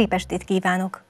Szép estét kívánok!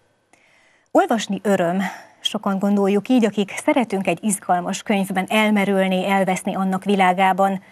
Olvasni öröm. Sokan gondoljuk így, akik szeretünk egy izgalmas könyvben elmerülni, elveszni annak világában.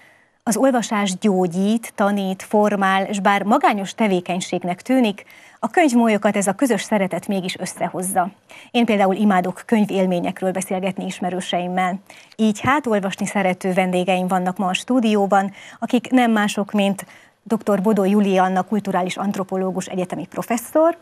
Az olvasás gyógyít, tanít, formál, és bár magányos tevékenységnek tűnik, a könyvmólyokat ez a közös szeretet mégis összehozza. Én például imádok könyvélményekről beszélgetni ismerőseimmel. Így hát olvasni szerető vendégeim vannak ma a stúdióban, akik nem mások, mint dr. Bodó Julianna, kulturális antropológus egyetemi professzor,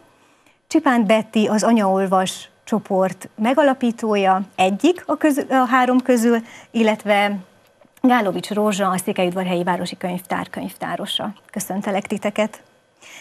Csipán Betty az Anyaolvas csoport megalapítója, egyik a, közül, a három közül, illetve Gálovics Rózsa, a Székelyudvarhelyi Városi Könyvtár könyvtárosa. Köszöntelek titeket!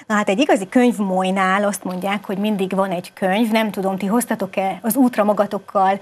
Na hát egy igazi könyvmolynál azt mondják, hogy mindig van egy könyv, nem tudom, ti hoztatok-e az útra magatokkal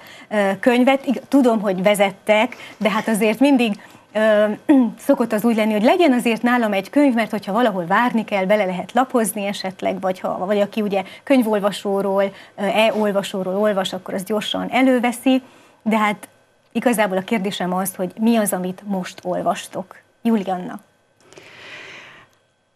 könyvet, tudom, hogy vezettek, de hát azért mindig ö, szokott az úgy lenni, hogy legyen azért nálam egy könyv, mert hogyha valahol várni kell, bele lehet lapozni esetleg, vagy, ha, vagy aki ugye könyvolvasóról, e-olvasóról olvas, akkor az gyorsan előveszi, de hát igazából a kérdésem az, hogy mi az, amit most olvastok. Julianna.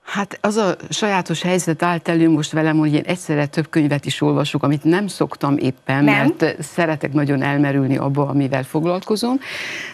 Hát az a sajátos helyzet állt elő most velem, hogy én egyszerre több könyvet is olvasok, amit nem szoktam éppen, nem. mert szeretek nagyon elmerülni abba, amivel foglalkozom,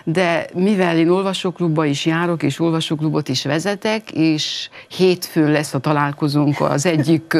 de mivel én olvasóklubba is járok, és olvasóklubot is vezetek, és hétfőn lesz a találkozónk az egyik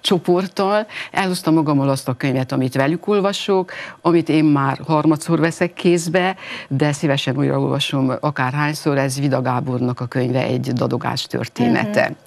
csoporttal, elhoztam magammal azt a könyvet, amit velük olvasok, amit én már harmadszor veszek kézbe, de szívesen újra olvasom akárhányszor, ez Vida Gábornak a könyve egy dadogás története. Uh-huh.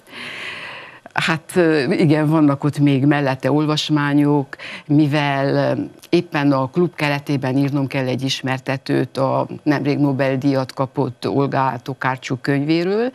Hát igen, vannak ott még mellette olvasmányok, mivel éppen a klub keretében írnom kell egy ismertetőt a nemrég Nobel-díjat kapott Olga Tokarcsuk könyvéről.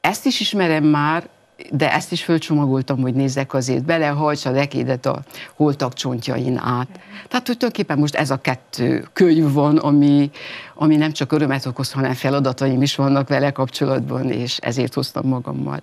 Ezt is ismerem már, de ezt is fölcsomagoltam, hogy nézzek azért bele, hajtsa lekédet a holtak csontjain át. Tehát, hogy tulajdonképpen most ez a kettő könyv van, ami, ami nem csak örömet okoz, hanem feladataim is vannak vele kapcsolatban, és ezért hoztam magammal.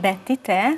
Betty, te?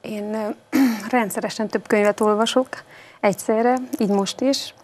Én rendszeresen több könyvet olvasok egyszerre, így most is.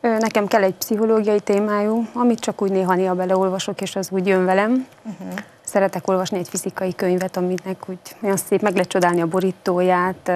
Nekem kell egy pszichológiai témájú, amit csak úgy néha-néha beleolvasok, és az úgy jön velem. Uh-huh. Szeretek olvasni egy fizikai könyvet, aminek úgy olyan szép, meg lehet csodálni a borítóját,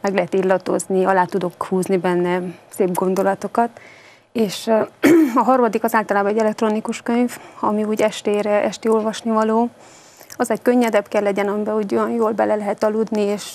meg lehet illatozni, alá tudok húzni benne szép gondolatokat. És a harmadik az általában egy elektronikus könyv, ami úgy estére, esti olvasni való az egy könnyedebb kell legyen, amiben úgy olyan jól bele lehet aludni, és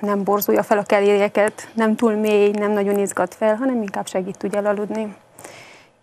nem borzolja fel a kelélyeket, nem túl mély, nem nagyon izgat fel, hanem inkább segít úgy elaludni.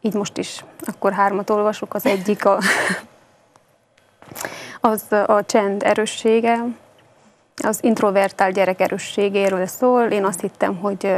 Így most is akkor hármat olvasok, az egyik a, az a csend erőssége, az introvertál gyerek erősségéről szól. Én azt hittem, hogy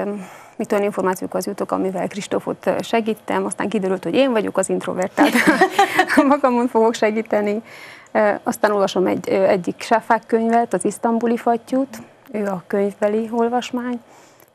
mit olyan információkhoz jutok, amivel Kristófot segítem, aztán kiderült, hogy én vagyok az introvertált, magamon fogok segíteni. Aztán olvasom egy, egyik Sáfák könyvet, az isztambuli fattyút, ő a könyvbeli olvasmány,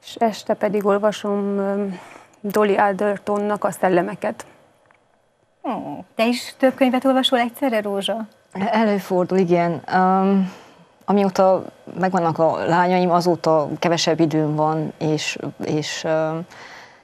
és este pedig olvasom Dolly Aldertonnak a szellemeket. Hmm. Te is több könyvet olvasol egyszerre, Rózsa? Előfordul, igen. Um, amióta megvannak a lányaim, azóta kevesebb időm van, és, és um,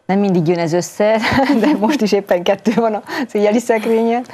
nem mindig jön ez össze, de most is éppen kettő van az éjjeli szekrényen.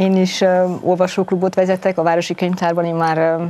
Én is olvasóklubot vezetek a Városi Könyvtárban, én már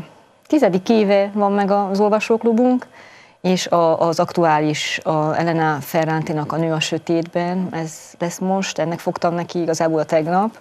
tizedik éve van meg az olvasóklubunk, és a, az aktuális a Elena Ferrantinak a Nő a Sötétben, ez lesz most, ennek fogtam neki igazából tegnap.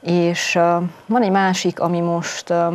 És uh, van egy másik, ami most uh,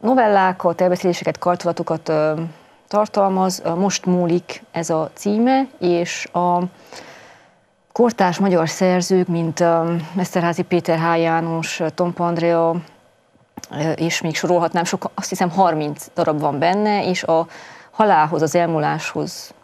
novellákat, elbeszéléseket, kartolatokat uh, tartalmaz, uh, most múlik ez a címe, és a kortárs magyar szerzők, mint um, Eszterházi Péter H. János, Tompa Andrea, uh, és még sorolhatnám, sok, azt hiszem 30 darab van benne, és a halálhoz, az elmúláshoz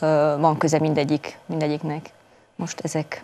uh, van köze mindegyik, mindegyiknek. Most ezek.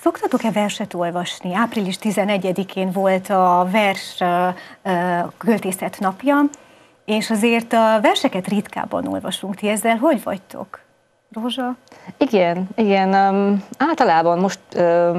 Szoktatok-e verset olvasni? Április 11-én volt a vers uh, költészet napja, és azért a verseket ritkábban olvasunk. Ti ezzel hogy vagytok? Rózsa? Igen, igen. Um, általában most uh,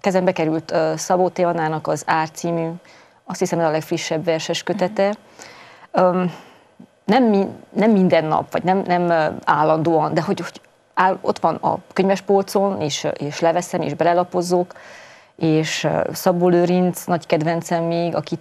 kezembe került uh, Szabó Tévanának az Ár című, azt hiszem ez a legfrissebb verses kötete. Um, nem, nem minden nap, vagy nem, nem állandóan, de hogy, hogy áll, ott van a könyvespolcon, és, és leveszem, és belelapozok, és Szabó Lőrinc, nagy kedvencem még, aki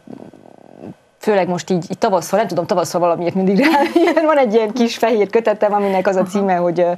főleg most így, így tavasszal, nem tudom, tavasszal valamiért mindig rá, van egy ilyen kis fehér kötetem, aminek az a címe, hogy uh,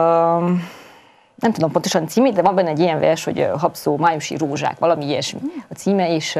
um, nem tudom pontosan címét, de van benne egy ilyen vers, hogy habszó, májusi rózsák, valami ilyesmi a címe, és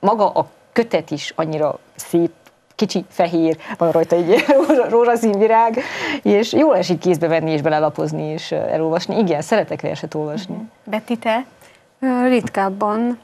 maga a kötet is annyira szép, kicsi, fehér, van rajta egy rózsaszín virág, és jól esik kézbe venni és belelapozni és elolvasni. Igen, szeretek verset olvasni. Betty, te? Ritkábban.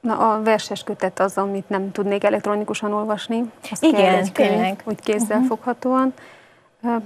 Na, a verses kötet az, amit nem tudnék elektronikusan olvasni. Azt Igen, kell egy könyv, úgy kézzel uh-huh. foghatóan.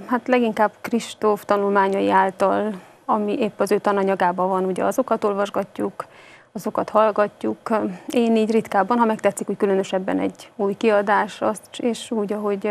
Hát leginkább Kristóf tanulmányai által ami épp az ő tananyagában van, ugye azokat olvasgatjuk, azokat hallgatjuk. Én így ritkábban, ha megtetszik, úgy különösebben egy új kiadás, azt, és úgy, ahogy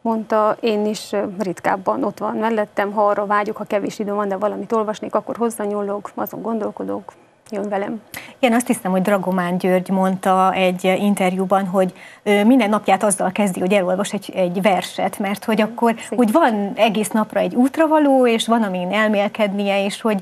mondta, én is ritkábban ott van mellettem, ha arra vágyok, ha kevés idő van, de valamit olvasnék, akkor hozzányúlok, azon gondolkodok, jön velem. Igen, azt hiszem, hogy Dragomán György mondta egy interjúban, hogy minden napját azzal kezdi, hogy elolvas egy, egy verset, mert hogy akkor Szép. úgy van egész napra egy útravaló, és van, amin elmélkednie, és hogy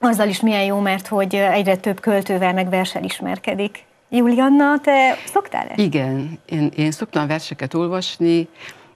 azzal is milyen jó, mert hogy egyre több költővel meg versel ismerkedik. Julianna, te szoktál-e? Igen, én, én szoktam verseket olvasni,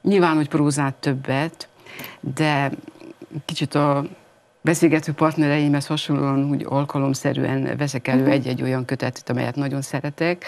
nyilván, hogy prózát többet, de kicsit a beszélgető partnereimhez hasonlóan úgy alkalomszerűen veszek elő uh-huh. egy-egy olyan kötetet, amelyet nagyon szeretek.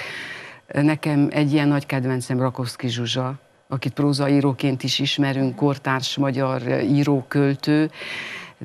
Nekem egy ilyen nagy kedvencem Rakowski Zsuzsa, akit prózaíróként is ismerünk, kortárs magyar író-költő,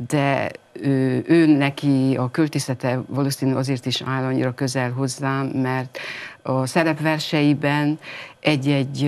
de ő, ő neki a költészete valószínű azért is áll annyira közel hozzám, mert a szerepverseiben egy-egy,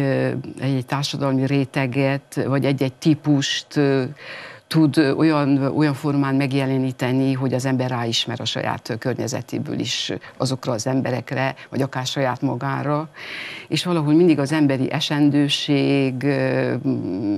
egy-egy társadalmi réteget, vagy egy-egy típust tud olyan, olyan formán megjeleníteni, hogy az ember ráismer a saját környezetéből is azokra az emberekre, vagy akár saját magára. És valahol mindig az emberi esendőség,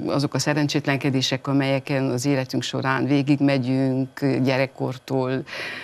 azok a szerencsétlenkedések, amelyeken az életünk során végigmegyünk, gyerekkortól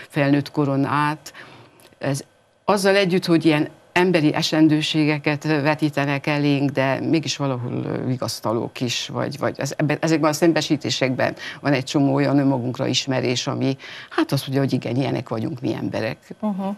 felnőtt koron át, ez azzal együtt, hogy ilyen emberi esendőségeket vetítenek elénk, de mégis valahol vigasztalók is, vagy, vagy ez, ebben, ezekben a szembesítésekben van egy csomó olyan önmagunkra ismerés, ami hát azt mondja, hogy igen, ilyenek vagyunk mi emberek. Uh-huh.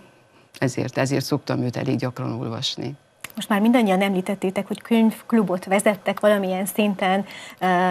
Ezért, ezért szoktam őt elég gyakran olvasni. Most már mindannyian említettétek, hogy könyvklubot vezettek valamilyen szinten,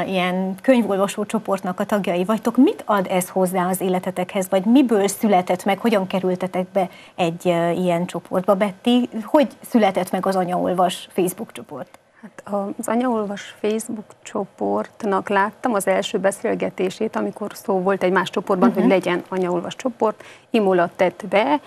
ilyen könyvolvasó csoportnak a tagjai vagytok. Mit ad ez hozzá az életetekhez, vagy miből született meg, hogyan kerültetek be egy ilyen csoportba? Betty, hogy született meg az Anyaolvas Facebook csoport? Hát az Anyaolvas Facebook csoportnak láttam az első beszélgetését, amikor szó volt egy más csoportban, uh-huh. hogy mhm. legyen Anyaolvas csoport, Imola tett be,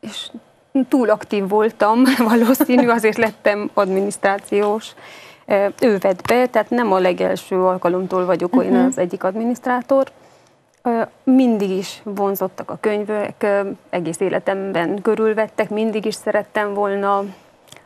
és túl aktív voltam, valószínű, azért lettem adminisztrációs. Ő vett be, tehát nem a legelső alkalomtól vagyok uh-huh. olyan az egyik adminisztrátor. Mindig is vonzottak a könyvek, egész életemben körülvettek, mindig is szerettem volna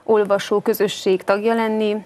olvasó közösség tagja lenni.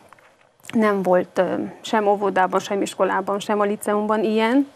Nem volt sem óvodában, sem iskolában, sem a liceumban ilyen.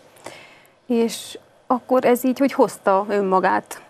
És akkor ez így, hogy hozta önmagát,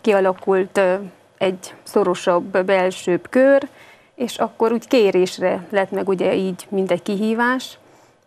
kialakult egy szorosabb, belsőbb kör, és akkor úgy kérésre lett meg ugye így, mint egy kihívás,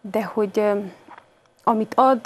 de hogy amit ad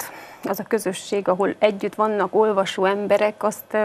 az a közösség, ahol együtt vannak olvasó emberek, azt,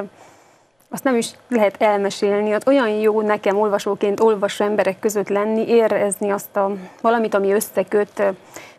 azt nem is lehet elmesélni. Az olyan jó nekem olvasóként olvasó emberek között lenni, érezni azt a valamit, ami összeköt,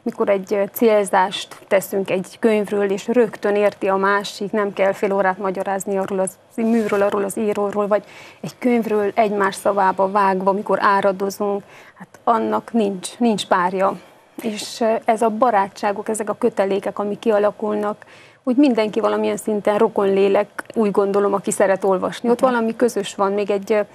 mikor egy célzást teszünk egy könyvről, és rögtön érti a másik, nem kell fél órát magyarázni arról az műről, arról az íróról, vagy egy könyvről egymás szavába vágva, mikor áradozunk, hát annak nincs, nincs párja. És ez a barátságok, ezek a kötelékek, amik kialakulnak, úgy mindenki valamilyen szinten rokon lélek, úgy gondolom, aki szeret olvasni. Ott valami közös van, még egy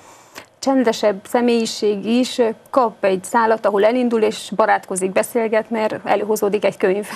csendesebb személyiség is kap egy szállat, ahol elindul és barátkozik, beszélget, mert előhozódik egy könyv.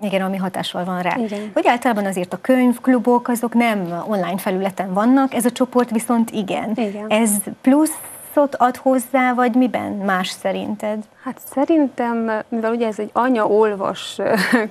Igen, ami hatással van rá. Igen. Hogy általában azért a könyvklubok azok nem online felületen vannak, ez a csoport viszont igen. igen. Ez plusz ad hozzá, vagy miben más szerinted? Hát szerintem, mivel ugye ez egy anya-olvas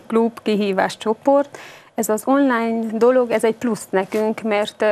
klub kihívás csoport, ez az online dolog, ez egy plusz nekünk, mert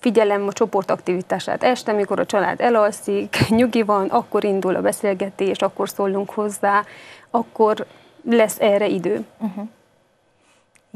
figyelem a csoport aktivitását. Este, mikor a család elalszik, nyugi van, akkor indul a beszélgetés, akkor szólunk hozzá, akkor lesz erre idő. Uh-huh.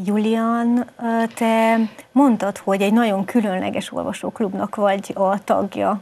Julian, te mondtad, hogy egy nagyon különleges olvasóklubnak vagy a tagja.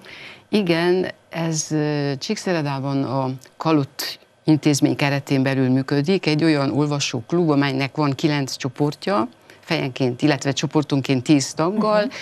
Igen, ez Csíkszeredában a Kalut intézmény keretén belül működik, egy olyan olvasóklub, amelynek van kilenc csoportja, fejenként, illetve csoportunként tíz taggal, uh-huh.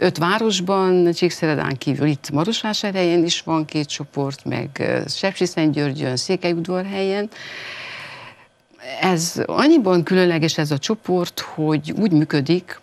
Öt városban, Csíkszeredán kívül itt Marosvásárhelyen is van két csoport, meg Sepsiszentgyörgyön, Székelyudvarhelyen. Ez annyiban különleges ez a csoport, hogy úgy működik,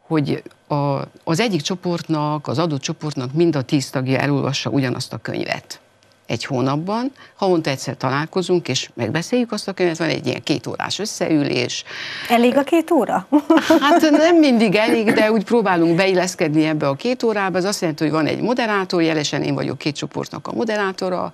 hogy a, az egyik csoportnak, az adott csoportnak mind a tíz tagja elolvassa ugyanazt a könyvet egy hónapban, havonta egyszer találkozunk, és megbeszéljük azt a könyvet, van egy ilyen két órás összeülés. Elég a két óra? Hát nem mindig elég, de úgy próbálunk beilleszkedni ebbe a két órába. Ez azt jelenti, hogy van egy moderátor, jelesen én vagyok két csoportnak a moderátora,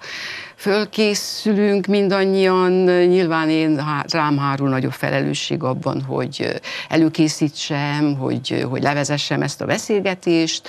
fölkészülünk mindannyian, nyilván én rám hárul nagyobb felelősség abban, hogy előkészítsem, hogy, hogy levezessem ezt a beszélgetést.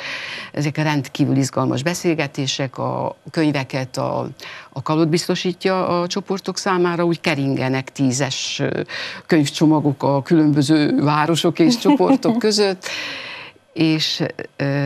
Ezek a rendkívül izgalmas beszélgetések, a könyveket a, a kalot biztosítja a csoportok számára, úgy keringenek tízes könyvcsomagok a különböző városok és csoportok között, és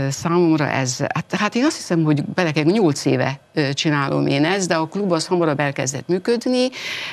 számomra ez, hát, hát én azt hiszem, hogy bele kell, nyolc éve csinálom én ezt, de a klub az hamarabb elkezdett működni,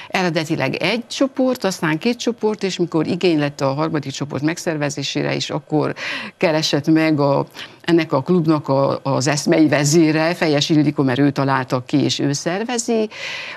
eredetileg egy csoport, aztán két csoport, és mikor igény lett a harmadik csoport megszervezésére is, akkor keresett meg a, ennek a klubnak a, az eszmei vezére, Fejes Ildikó, mert ő találta ki, és ő szervezi,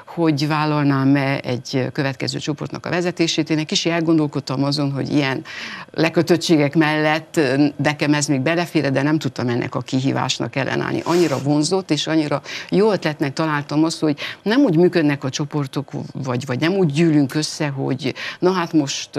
hogy vállalnám-e egy következő csoportnak a vezetését. Én egy kicsit elgondolkodtam azon, hogy ilyen lekötöttségek mellett nekem ez még belefér, de nem tudtam ennek a kihívásnak ellenállni. Annyira vonzott, és annyira jó ötletnek találtam azt, hogy nem úgy működnek a csoportok, vagy, vagy nem úgy gyűlünk össze, hogy na hát most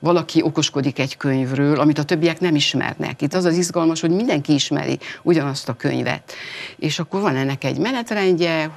valaki okoskodik egy könyvről, amit a többiek nem ismernek. Itt az az izgalmas, hogy mindenki ismeri ugyanazt a könyvet. És akkor van ennek egy menetrendje,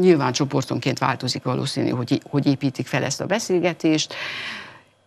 nyilván csoportonként változik valószínű, hogy, hogy építik fel ezt a beszélgetést,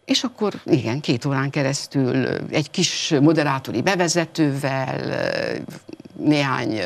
és akkor igen, két órán keresztül egy kis moderátori bevezetővel, néhány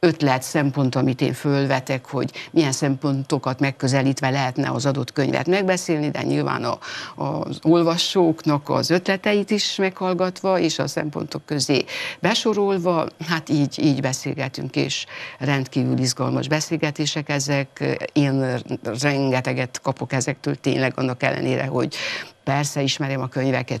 ötlet, szempont, amit én fölvetek, hogy milyen szempontokat megközelítve lehetne az adott könyvet megbeszélni, de nyilván a, az olvasóknak az ötleteit is meghallgatva, és a szempontok közé besorolva, hát így, így beszélgetünk, és rendkívül izgalmas beszélgetések ezek. Én rengeteget kapok ezektől tényleg annak ellenére, hogy persze ismerem a könyveket,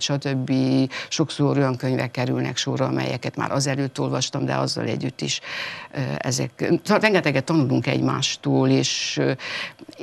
stb. Sokszor olyan könyvek kerülnek sorra, amelyeket már azelőtt olvastam, de azzal együtt is ezek, rengeteget tanulunk egymástól, és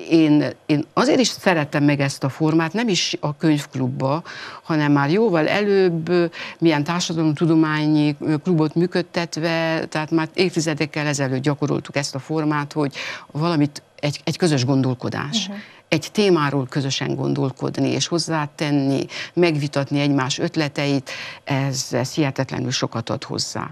én, én azért is szerettem meg ezt a formát, nem is a könyvklubba, hanem már jóval előbb milyen társadalomtudományi klubot működtetve, tehát már évtizedekkel ezelőtt gyakoroltuk ezt a formát, hogy valamit egy, egy közös gondolkodás. Uh-huh egy témáról közösen gondolkodni és hozzátenni, megvitatni egymás ötleteit, ez, ez hihetetlenül sokat ad hozzá.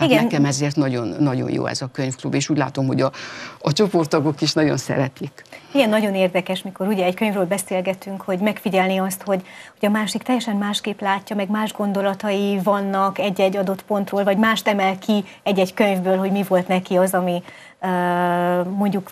Tehát Igen. nekem ezért nagyon, nagyon jó ez a könyvklub, és úgy látom, hogy a, a csoporttagok is nagyon szeretik. Igen, nagyon érdekes, mikor ugye egy könyvről beszélgetünk, hogy megfigyelni azt, hogy, hogy a másik teljesen másképp látja, meg más gondolatai vannak egy-egy adott pontról, vagy mást emel ki egy-egy könyvből, hogy mi volt neki az, ami uh, mondjuk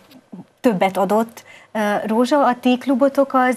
többet adott, Rózsa, a ti klubotok az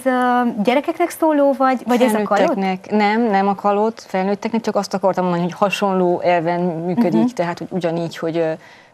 gyerekeknek szóló, vagy, vagy ez a kalott? Nem, nem a kalott, felnőtteknek, csak azt akartam mondani, hogy hasonló elven működik, uh-huh. tehát hogy ugyanígy, hogy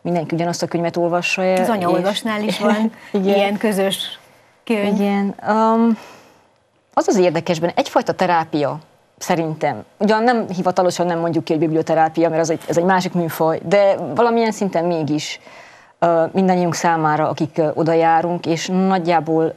mindenki ugyanazt a könyvet olvassa el. Az anyaolvasnál is van igen. ilyen közös könyv. Igen. Um, az az érdekesben, egyfajta terápia, szerintem. Ugyan nem hivatalosan nem mondjuk ki, hogy biblioterápia, mert az egy, ez egy másik műfaj, de valamilyen szinten mégis mindannyiunk számára, akik oda járunk, és nagyjából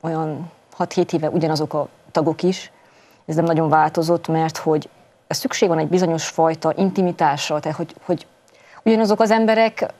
olyan 6-7 éve ugyanazok a tagok is. Ez nem nagyon változott, mert hogy szükség van egy bizonyos fajta intimitásra, tehát hogy, hogy ugyanazok az emberek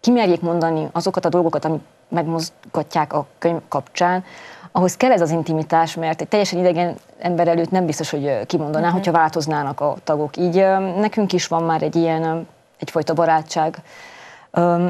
kimerjék mondani azokat a dolgokat, amik megmozgatják a könyv kapcsán, ahhoz kell ez az intimitás, mert egy teljesen idegen ember előtt nem biztos, hogy kimondaná, uh-huh. hogyha változnának a tagok. Így nekünk is van már egy ilyen egyfajta barátság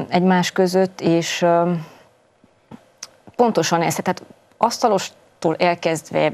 egymás között, és pontosan ez, tehát asztalostól elkezdve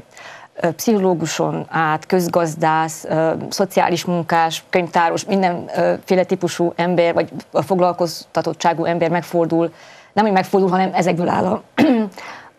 pszichológuson át, közgazdász, szociális munkás, könyvtáros, mindenféle típusú ember, vagy foglalkoztatottságú ember megfordul, nem, hogy megfordul, hanem ezekből áll a,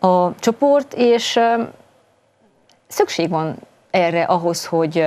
a csoport, és szükség van erre ahhoz, hogy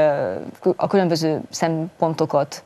a különböző szempontokat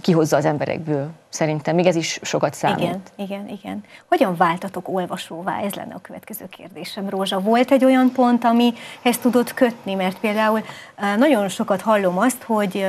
kihozza az emberekből. Szerintem még ez is sokat számít. Igen, igen, igen. Hogyan váltatok olvasóvá? Ez lenne a következő kérdésem, Rózsa. Volt egy olyan pont, amihez tudod kötni? Mert például nagyon sokat hallom azt, hogy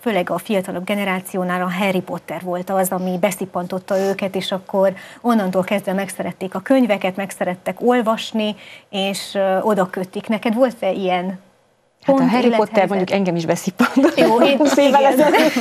főleg a fiatalabb generációnál a Harry Potter volt az, ami beszippantotta őket, és akkor onnantól kezdve megszerették a könyveket, megszerettek olvasni, és oda kötik. Neked volt-e ilyen Hát a Harry Potter mondjuk engem is beszippantott. Jó, én 20 évvel ezelőtt.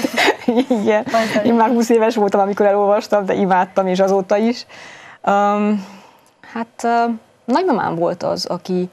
Igen. Én már 20 éves voltam, amikor elolvastam, de imádtam, és azóta is. Um, hát uh, nagymamám volt az, aki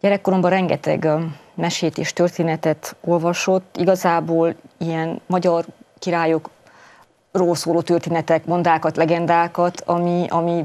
gyerekkoromban rengeteg uh, mesét és történetet olvasott, igazából ilyen magyar királyok szóló történetek, mondákat, legendákat, ami, ami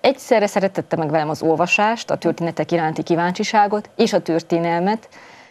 egyszerre szeretette meg velem az olvasást, a történetek iránti kíváncsiságot és a történelmet,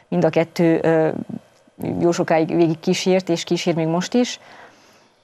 mind a kettő jó sokáig végig kísért, és kísér még most is.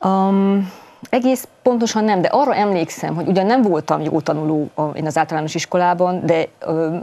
Um, egész pontosan nem, de arra emlékszem, hogy ugyan nem voltam jó tanuló a, én az általános iskolában, de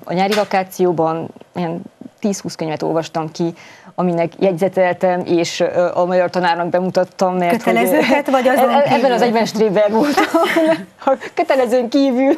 a nyári vakációban ilyen 10-20 könyvet olvastam ki, aminek jegyzeteltem, és a magyar tanárnak bemutattam, mert Kötelezőket, vagy azon e- Ebben az egyben Stréber voltam, kötelezőn kívül.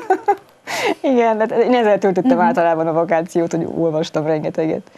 Igen, hát én ezzel töltöttem mm-hmm. általában a vakációt, hogy olvastam rengeteget.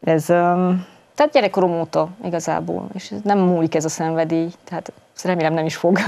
Ez, um, tehát gyerekkorom óta igazából, és nem múlik ez a szenvedély, tehát remélem nem is fog.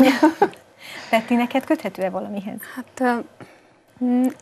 Petti, neked köthető-e valamihez? Hát uh,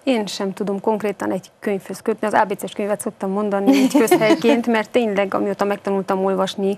én sem tudom konkrétan egy könyvhöz kötni, az ABC-s könyvet szoktam mondani egy közhelyként, mert tényleg amióta megtanultam olvasni,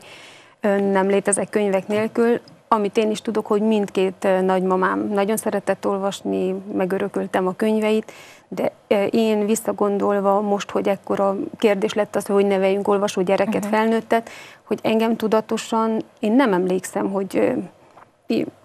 nem létezek könyvek nélkül. Amit én is tudok, hogy mindkét nagymamám nagyon szeretett olvasni, megörököltem a könyveit, de én visszagondolva most, hogy ekkora kérdés lett az, hogy neveljünk olvasó gyereket, uh-huh. felnőttet, hogy engem tudatosan, én nem emlékszem, hogy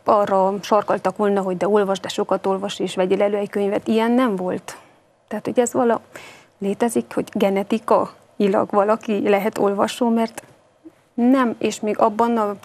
arra sarkaltak volna, hogy de olvasd, de sokat olvas, és vegyél elő egy könyvet. Ilyen nem volt. Tehát, hogy ez vala létezik, hogy genetika ilag valaki lehet olvasó, mert nem, és még abban a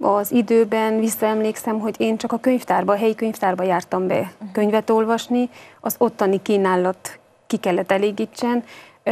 az időben visszaemlékszem, hogy én csak a könyvtárba, a helyi könyvtárba jártam be könyvet olvasni, az ottani kínálat ki kellett elégítsen.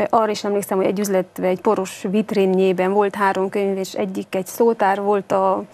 Arra is emlékszem, hogy egy üzletbe, egy poros vitrínjében volt három könyv, és egyik egy szótár volt a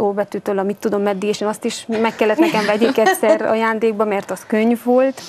óbetűtől, amit tudom meddig, és én azt is meg kellett nekem vegyék egyszer ajándékba, mert az könyv volt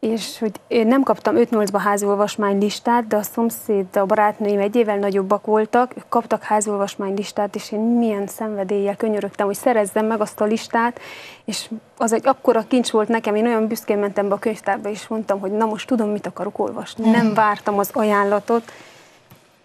és hogy én nem kaptam 5-8-ba háziolvasmány listát, de a szomszéd, a barátnőim egy évvel nagyobbak voltak, ők kaptak háziolvasmány listát, és én milyen szenvedéllyel könyörögtem, hogy szerezzem meg azt a listát, és az egy akkora kincs volt nekem, én olyan büszkén mentem be a könyvtárba, és mondtam, hogy na most tudom, mit akarok olvasni. Nem vártam az ajánlatot.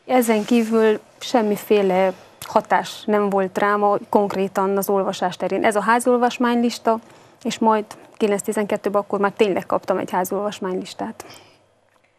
Ezen kívül semmiféle hatás nem volt rám konkrétan az olvasás terén. Ez a háziolvasmánylista, és majd 9-12-ben akkor már tényleg kaptam egy házolvasmánylistát.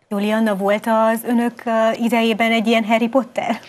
Julianna, volt az önök idejében egy ilyen Harry Potter?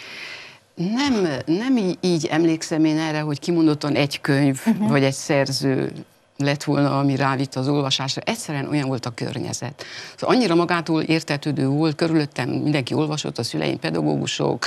Nem, nem így, így emlékszem én erre, hogy kimondottan egy könyv, uh-huh. vagy egy szerző lett volna, ami rávitt az olvasásra. Egyszerűen olyan volt a környezet. Szóval annyira magától értetődő volt, körülöttem mindenki olvasott, a szüleim pedagógusok,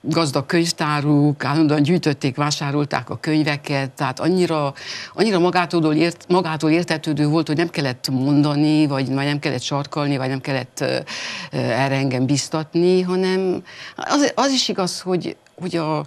gazdag könyvtáruk, állandóan gyűjtötték, vásárolták a könyveket, tehát annyira, annyira magától, ért, magától értetődő volt, hogy nem kellett mondani, vagy, vagy nem kellett sarkalni, vagy nem kellett erre engem biztatni, hanem az, az is igaz, hogy, hogy a,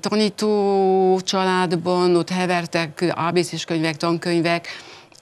tanító családban, ott hevertek ABC-s könyvek, tankönyvek,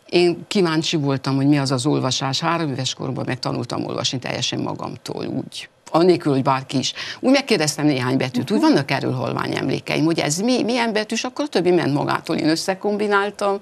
én kíváncsi voltam, hogy mi az az olvasás. Három éves koromban megtanultam olvasni teljesen magamtól, úgy annélkül, hogy bárki is. Úgy megkérdeztem néhány betűt, úgy vannak erről halvány emlékeim, hogy ez mi, milyen betűs, akkor a többi ment magától, én összekombináltam.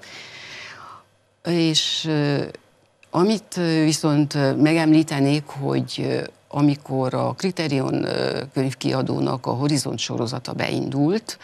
És amit viszont megemlítenék, hogy amikor a Kriterion könyvkiadónak a Horizont sorozata beindult,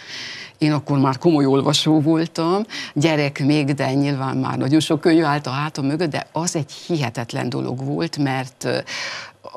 én akkor már komoly olvasó voltam, gyerek még, de nyilván már nagyon sok könyv állt a hátam mögött, de az egy hihetetlen dolog volt, mert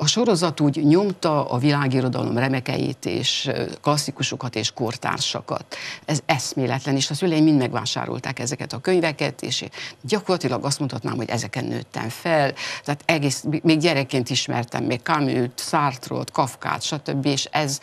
a sorozat úgy nyomta a világirodalom remekeit, és klasszikusokat, és kortársakat. Ez eszméletlen, és a szüleim mind megvásárolták ezeket a könyveket, és gyakorlatilag azt mondhatnám, hogy ezeken nőttem fel. Tehát egész, még gyerekként ismertem még Camus-t, Sartre-ot, Kafkát, stb., és ez,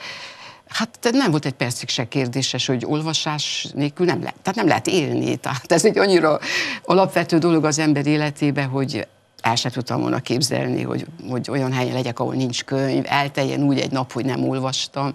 Hát nem volt egy percig se kérdéses, hogy olvasás nélkül nem lehet, tehát nem lehet élni. Tehát ez egy annyira alapvető dolog az ember életébe, hogy el sem tudtam volna képzelni, hogy, hogy olyan helyen legyek, ahol nincs könyv, elteljen úgy egy nap, hogy nem olvastam.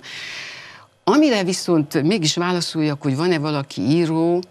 Amire viszont mégis válaszoljak, hogy van-e valaki író,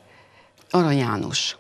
Arany János.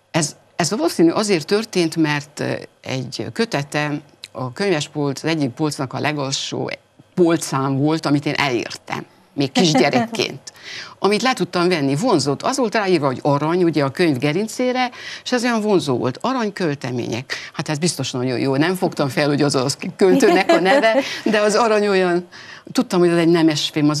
Ez, ez valószínű azért történt, mert egy kötete a könyvespolc, az egyik polcnak a legalsó polcán volt, amit én elértem még kisgyerekként, amit le tudtam venni, vonzott. Az volt ráírva, hogy arany, ugye a könyv gerincére, és ez olyan vonzó volt. Arany költemények. Hát ez biztos nagyon jó. Nem fogtam fel, hogy az az költőnek a neve, de az arany olyan, tudtam, hogy ez egy nemes film, az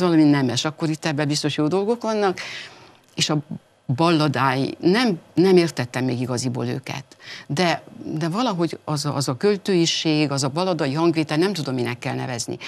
valami nemes, akkor itt ebben biztos jó dolgok vannak. És a balladái, nem, nem értettem még igaziból őket, de, de valahogy az a, az a költőiség, az a balladai hangvétel, nem tudom, minek kell nevezni.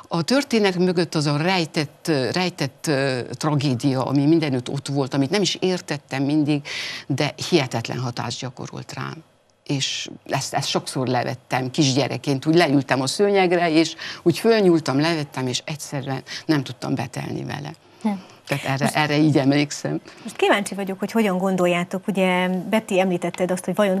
A történet mögött az a rejtett, rejtett tragédia, ami mindenütt ott volt, amit nem is értettem mindig, de hihetetlen hatást gyakorolt rám és ezt, ezt sokszor levettem kisgyerekként, úgy leültem a szőnyegre, és úgy fölnyúltam, levettem, és egyszerűen nem tudtam betelni vele. Hm. Tehát erre, most, erre így emlékszem. Most kíváncsi vagyok, hogy hogyan gondoljátok. Ugye Betty említetted azt, hogy vajon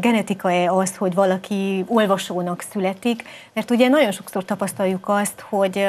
genetika-e az, hogy valaki olvasónak születik, mert ugye nagyon sokszor tapasztaljuk azt, hogy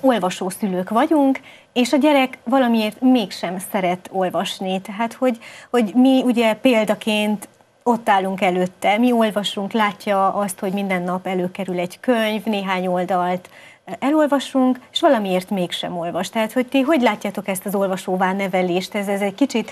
olvasó szülők vagyunk, és a gyerek valamiért mégsem szeret olvasni. Tehát, hogy, hogy mi ugye példaként ott állunk előtte, mi olvasunk, látja azt, hogy minden nap előkerül egy könyv, néhány oldalt, elolvasunk, és valamiért mégsem olvas. Tehát, hogy ti hogy látjátok ezt az olvasóvá nevelést? Ez, ez egy kicsit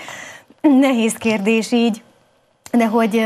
nehéz kérdés így, de hogy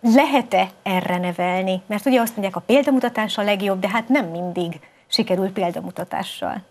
lehet-e erre nevelni? Mert ugye azt mondják, a példamutatás a legjobb, de hát nem mindig sikerül példamutatással.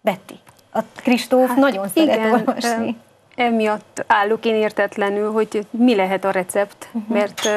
Betty, a Kristóf hát nagyon szeret igen, olvasni. Emiatt állok én értetlenül, hogy mi lehet a recept, uh-huh. mert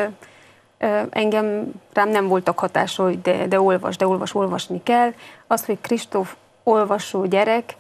engem rám nem voltak hatás, hogy de, de olvas, de olvas, olvasni kell. Az, hogy Kristóf olvasó gyerek,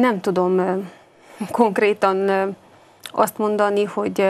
nem tudom konkrétan azt mondani, hogy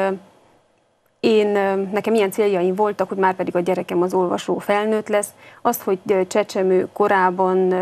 én, nekem ilyen céljaim voltak, hogy már pedig a gyerekem az olvasó felnőtt lesz. Az, hogy csecsemő korában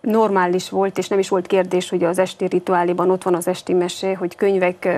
normális volt, és nem is volt kérdés, hogy az esti rituáliban ott van az esti mesé, hogy könyvek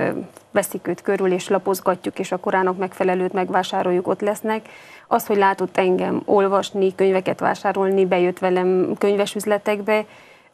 veszik őt körül, és lapozgatjuk, és a korának megfelelőt megvásároljuk, ott lesznek. Az, hogy látott engem olvasni, könyveket vásárolni, bejött velem könyvesüzletekbe,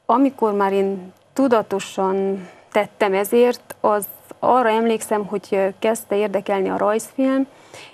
amikor már én tudatosan tettem ezért, az arra emlékszem, hogy kezdte érdekelni a rajzfilm,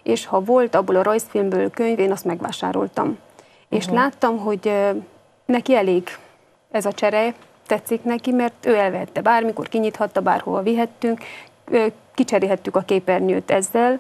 és ha volt abból a rajzfilmből könyv, én azt megvásároltam. Uh-huh. És láttam, hogy neki elég ez a csere tetszik neki, mert ő elvehette bármikor, kinyithatta, bárhova vihettünk, kicserélhettük a képernyőt ezzel.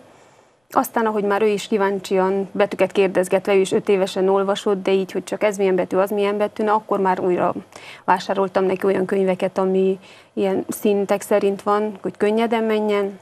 Aztán, ahogy már ő is kíváncsian betűket kérdezgetve, ő is öt évesen olvasott, de így, hogy csak ez milyen betű, az milyen betű, na akkor már újra vásároltam neki olyan könyveket, ami ilyen szintek szerint van, hogy könnyeden menjen.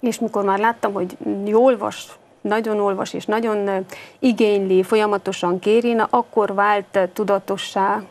És mikor már láttam, hogy jól olvas, nagyon olvas és nagyon igényli, folyamatosan kéri, na akkor vált tudatossá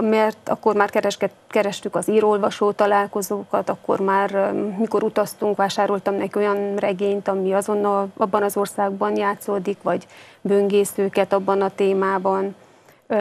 mert akkor már keresket, kerestük az írólvasó találkozókat, akkor már mikor utaztunk, vásároltam neki olyan regényt, ami azon a, abban az országban játszódik, vagy böngészőket abban a témában.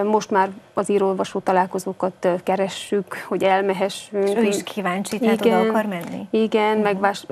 Most már az írólvasó találkozókat keressük, hogy elmehessünk. És ő is kíváncsi, tehát igen, oda akar menni? Igen, uh-huh. megvás,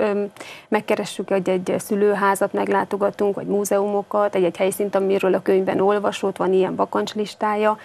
megkeressük egy-egy szülőházat, meglátogatunk, vagy múzeumokat, egy-egy helyszínt, amiről a könyvben olvasott, van ilyen bakancslistája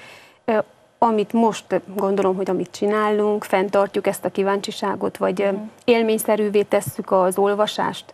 amit most gondolom, hogy amit csinálunk, fenntartjuk ezt a kíváncsiságot, vagy mm. élményszerűvé tesszük az olvasást,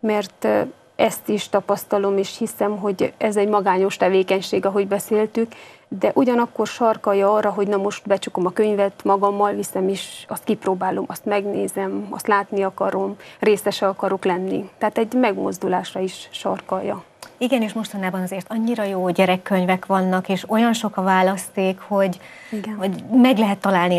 mert ezt is tapasztalom, és hiszem, hogy ez egy magányos tevékenység, ahogy beszéltük, de ugyanakkor sarkalja arra, hogy na most becsukom a könyvet, magammal viszem is, azt kipróbálom, azt megnézem, azt látni akarom, részese akarok lenni. Tehát egy megmozdulásra is sarkalja. Igen, és mostanában azért annyira jó gyerekkönyvek vannak, és olyan sok a választék, hogy, Igen. hogy meg lehet találni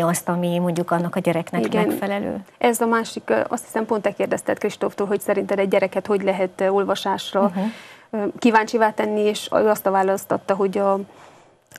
azt, ami mondjuk annak a gyereknek Igen. megfelelő. Ez a másik, azt hiszem pont te kérdezted Kristóftól, hogy szerinted egy gyereket hogy lehet olvasásra uh-huh. kíváncsivá tenni, és azt a választ adta, hogy a,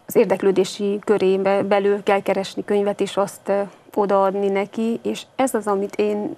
az érdeklődési körébe belül kell keresni könyvet, és azt odaadni neki, és ez az, amit én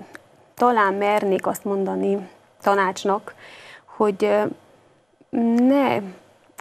talán mernék azt mondani tanácsnak, hogy ne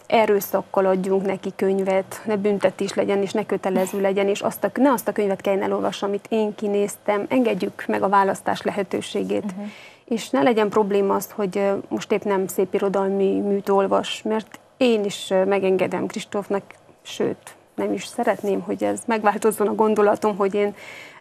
erőszakkal adjunk neki könyvet, ne büntetés legyen, és ne kötelező legyen, és azt a, ne azt a könyvet kelljen elolvasni, amit én kinéztem, engedjük meg a választás lehetőségét. Uh-huh. És ne legyen probléma az, hogy most épp nem szép irodalmi műt olvas, mert én is megengedem Kristófnak, sőt, nem is szeretném, hogy ez megváltozzon a gondolatom, hogy én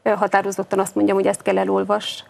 határozottan azt mondjam, hogy ezt kell elolvas,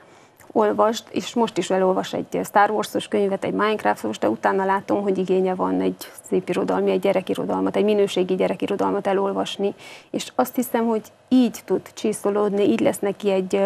olvasd, és most is elolvas egy Star Wars-os könyvet, egy Minecraft-os, de utána látom, hogy igénye van egy szép irodalmi, egy gyerekirodalmat, egy minőségi gyerekirodalmat elolvasni, és azt hiszem, hogy így tud csiszolódni, így lesz neki egy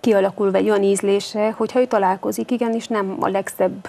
kialakulva egy olyan ízlése, hogyha ő találkozik, igenis nem a legszebb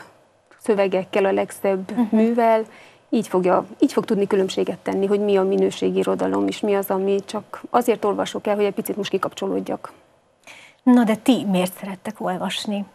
szövegekkel, a legszebb uh-huh. művel, így, fogja, így fog tudni különbséget tenni, hogy mi a minőségi irodalom, és mi az, ami csak azért olvasok el, hogy egy picit most kikapcsolódjak. Na de ti miért szerettek olvasni?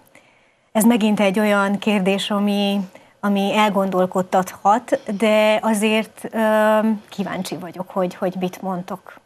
Ez megint egy olyan kérdés, ami, ami elgondolkodtathat, de azért ö, kíváncsi vagyok, hogy, hogy mit mondtok.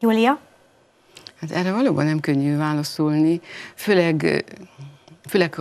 Júlia? Hát erre valóban nem könnyű válaszolni, főleg, főleg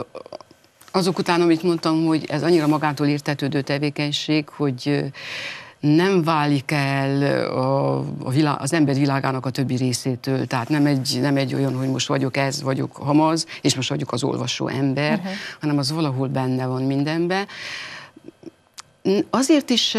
azok után, amit mondtam, hogy ez annyira magától értetődő tevékenység, hogy nem válik el a, a világ, az ember világának a többi részétől. Tehát nem egy, nem egy olyan, hogy most vagyok ez, vagyok hamaz, és most vagyok az olvasó ember, uh-huh. hanem az valahol benne van mindenben. Azért is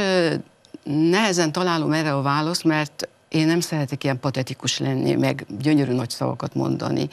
nehezen találom erre a választ, mert én nem szeretek ilyen patetikus lenni, meg gyönyörű nagy szavakat mondani.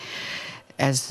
Ez,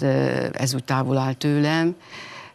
ez úgy távol áll tőlem.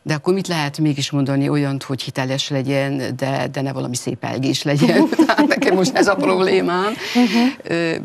De akkor mit lehet mégis mondani olyant, hogy hiteles legyen, de, de ne valami szép elgés legyen? Tehát nekem most ez a problémám. Uh-huh.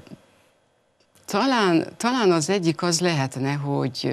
Talán, talán az egyik az lehetne, hogy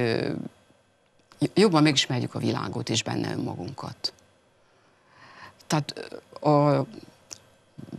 jobban megismerjük a világot és benne önmagunkat. Tehát a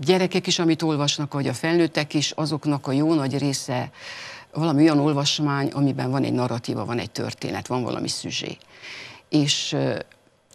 gyerekek is, amit olvasnak, vagy a felnőttek is, azoknak a jó nagy része valami olyan olvasmány, amiben van egy narratíva, van egy történet, van valami szüzsé. És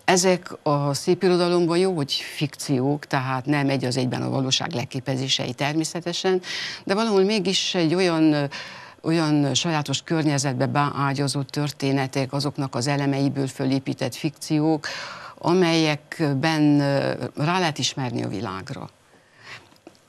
ezek a szép irodalomban jó, hogy fikciók, tehát nem egy az egyben a valóság leképezései természetesen, de valahol mégis egy olyan olyan sajátos környezetbe beágyazott történetek, azoknak az elemeiből fölépített fikciók, amelyekben rá lehet ismerni a világra.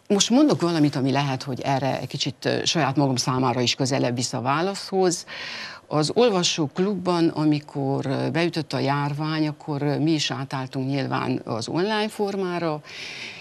Most mondok valamit, ami lehet, hogy erre egy kicsit saját magam számára is közelebb visz a válaszhoz. Az olvasóklubban, amikor beütött a járvány, akkor mi is átálltunk nyilván az online formára,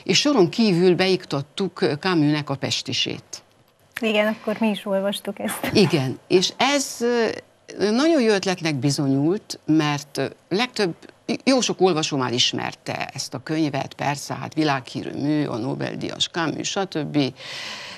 és soron kívül beiktattuk Káműnek a pestisét. Igen, akkor mi is olvastuk ezt. Igen, és ez nagyon jó ötletnek bizonyult, mert legtöbb, jó sok olvasó már ismerte ezt a könyvet, persze, hát világhírű mű, a Nobel-díjas Camus, stb.,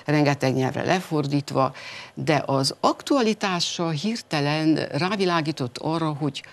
rengeteg nyelvre lefordítva, de az aktualitása hirtelen rávilágított arra, hogy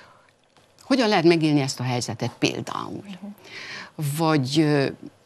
hogyan lehet megélni ezt a helyzetet például. Vagy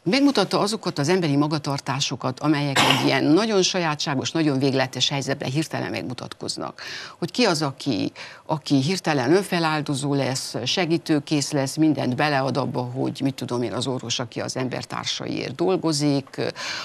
megmutatta azokat az emberi magatartásokat, amelyek egy ilyen nagyon sajátságos, nagyon végletes helyzetben hirtelen megmutatkoznak. Hogy ki az, aki, aki hirtelen önfeláldozó lesz, segítőkész lesz, mindent belead abba, hogy mit tudom én, az orvos, aki az embertársaiért dolgozik,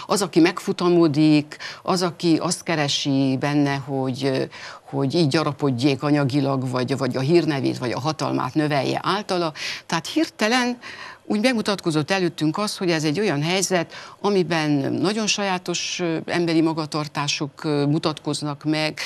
az, aki megfutamodik, az, aki azt keresi benne, hogy, hogy így gyarapodjék anyagilag, vagy, vagy a hírnevét, vagy a hatalmát növelje általa. Tehát hirtelen úgy megmutatkozott előttünk az, hogy ez egy olyan helyzet, amiben nagyon sajátos emberi magatartások mutatkoznak meg,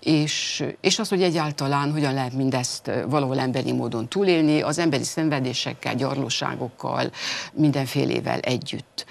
és, és az, hogy egyáltalán hogyan lehet mindezt valahol emberi módon túlélni, az emberi szenvedésekkel, gyarlóságokkal, mindenfélével együtt.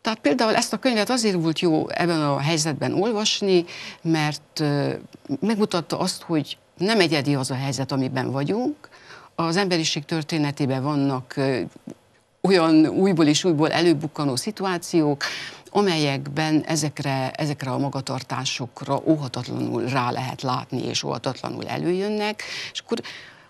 Tehát például ezt a könyvet azért volt jó ebben a helyzetben olvasni, mert megmutatta azt, hogy nem egyedi az a helyzet, amiben vagyunk, az emberiség történetében vannak olyan újból és újból előbukkanó szituációk, amelyekben ezekre, ezekre a magatartásokra óhatatlanul rá lehet látni, és óhatatlanul előjönnek, és akkor,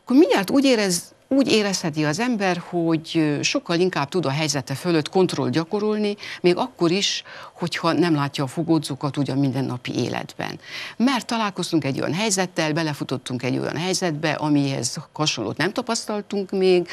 akkor mindjárt úgy érez, úgy érezheti az ember, hogy sokkal inkább tud a helyzete fölött kontroll gyakorolni, még akkor is, hogyha nem látja a fogódzókat ugyan mindennapi életben. Mert találkoztunk egy olyan helyzettel, belefutottunk egy olyan helyzetbe, amihez hasonlót nem tapasztaltunk még,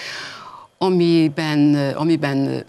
amiben, amiben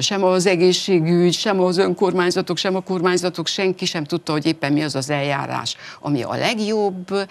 sem az egészségügy, sem az önkormányzatok, sem a kormányzatok, senki sem tudta, hogy éppen mi az az eljárás, ami a legjobb.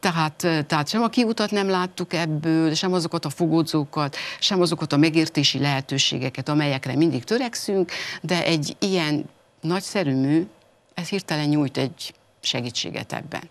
Tehát, tehát sem a kiutat nem láttuk ebből, sem azokat a fogódzókat, sem azokat a megértési lehetőségeket, amelyekre mindig törekszünk, de egy ilyen nagyszerű mű, ez hirtelen nyújt egy segítséget ebben.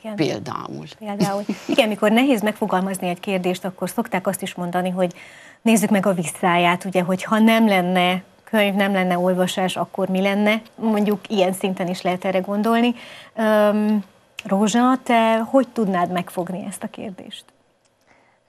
Igen. Például. Például. Igen, mikor nehéz megfogalmazni egy kérdést, akkor szokták azt is mondani, hogy nézzük meg a visszáját, ugye, hogy ha nem lenne könyv, nem lenne olvasás, akkor mi lenne? Mondjuk ilyen szinten is lehet erre gondolni. Um, Rózsa, te hogy tudnád megfogni ezt a kérdést?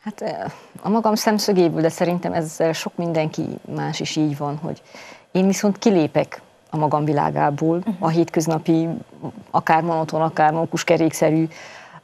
Hát a magam szemszögéből, de szerintem ez sok mindenki más is így van, hogy én viszont kilépek a magam világából, uh-huh. a hétköznapi, akár monoton, akár kerékszerű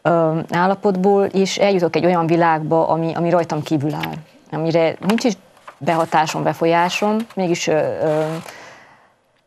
ö, állapotból, és eljutok egy olyan világba, ami, ami rajtam kívül áll, amire nincs is behatásom, befolyásom, mégis ö, ö,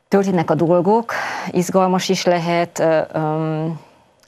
történnek a dolgok, izgalmas is lehet, ö, ö,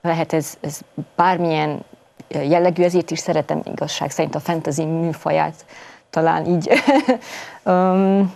lehet ez, ez bármilyen jellegű, ezért is szeretem igazság szerint a fantasy műfaját, talán így. um,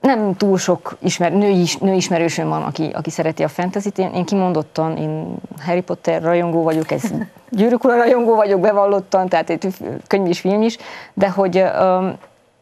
nem túl sok ismer, női, nőismerősöm van, aki, aki szereti a fantasy-t. Én, én kimondottan, én Harry Potter rajongó vagyok, ez gyűrűk rajongó vagyok, bevallottan, tehát egy könyv is, film is, de hogy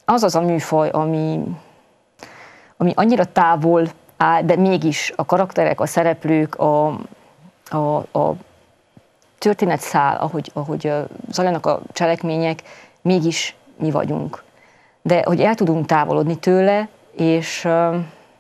az az a műfaj, ami, ami annyira távol áll, de mégis a karakterek, a szereplők, a, a, a történetszál, ahogy, ahogy zajlanak a cselekmények, mégis mi vagyunk. De hogy el tudunk távolodni tőle, és,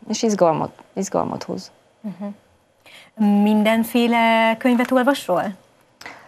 és izgalmat, izgalmat hoz. Uh-huh. Mindenféle könyvet olvasol?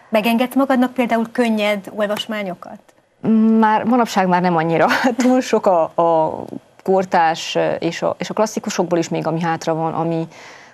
Megengedsz magadnak például könnyed olvasmányokat? Már manapság már nem annyira. Túl sok a, a kortás és a, és a klasszikusokból is még, ami hátra van, ami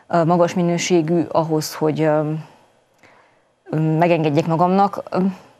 magas minőségű ahhoz, hogy megengedjek magamnak.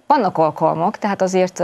Vannak alkalmak, tehát azért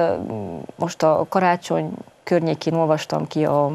most a karácsony környékén olvastam ki a,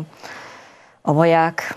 a vaják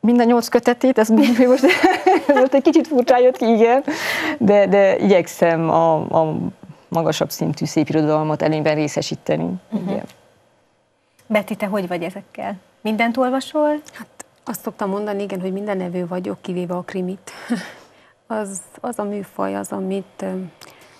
minden nyolc kötetét, ez most, most egy kicsit furcsán jött ki, igen, de, de igyekszem a, a magasabb szintű szép irodalmat előnyben részesíteni. Uh-huh. Igen. Betty, te hogy vagy ezekkel? Mindent olvasol? Hát azt szoktam mondani, igen, hogy minden nevő vagyok, kivéve a krimit. az, az a műfaj az, amit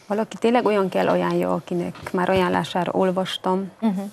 valaki tényleg olyan kell ajánlja, akinek már ajánlására olvastam, uh-huh.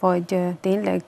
vagy tényleg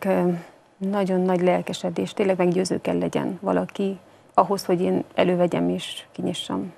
nagyon nagy lelkesedés, tényleg meggyőző kell legyen valaki ahhoz, hogy én elővegyem és kinyissam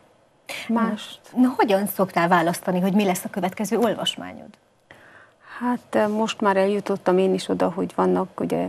mást. Na, na, hogyan szoktál választani, hogy mi lesz a következő olvasmányod? Hát most már eljutottam én is oda, hogy vannak ugye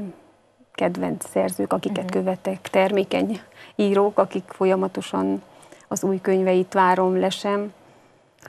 kedvenc szerzők, akiket uh-huh. követek, termékeny írók, akik folyamatosan az új könyveit várom, lesem,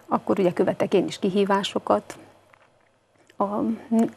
akkor ugye követek én is kihívásokat.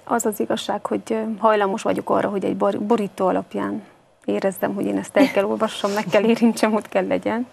Az az igazság, hogy hajlamos vagyok arra, hogy egy borító alapján érezzem, hogy én ezt el kell olvassam, meg kell érintsem, ott kell legyen.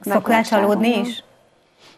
Szoktál csalódni is?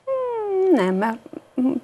Hmm, nem, mert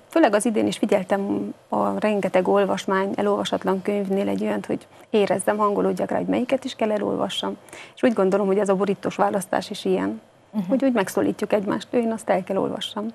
főleg az idén is figyeltem a rengeteg olvasmány, elolvasatlan könyvnél egy olyat, hogy érezzem, hangolódjak rá, hogy melyiket is kell elolvassam. És úgy gondolom, hogy ez a borítós választás is ilyen uh-huh. hogy úgy megszólítjuk egymást, én azt el kell olvassam.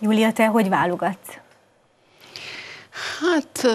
Júlia, te hogy válogatsz? Hát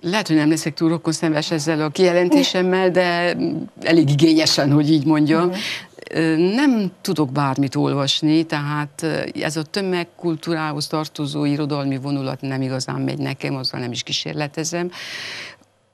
lehet, hogy nem leszek túl rokon szemes ezzel a kijelentésemmel, de elég igényesen, hogy így mondjam. Uh-huh. Nem tudok bármit olvasni, tehát ez a tömegkultúrához tartozó irodalmi vonulat nem igazán megy nekem, azzal nem is kísérletezem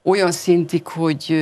olyan szintig, hogy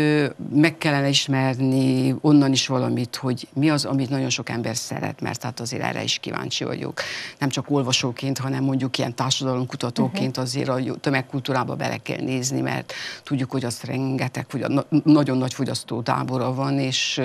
meg kellene ismerni onnan is valamit, hogy mi az, amit nagyon sok ember szeret, mert hát azért erre is kíváncsi vagyok. Nem csak olvasóként, hanem mondjuk ilyen társadalomkutatóként uh-huh. azért a tömegkultúrába bele kell nézni, mert tudjuk, hogy azt rengeteg, hogy nagyon nagy fogyasztótábora van, és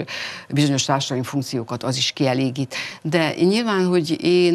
bizonyos társadalmi funkciókat az is kielégít. De nyilván, hogy én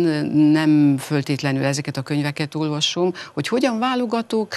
nem föltétlenül ezeket a könyveket olvasom, hogy hogyan válogatok,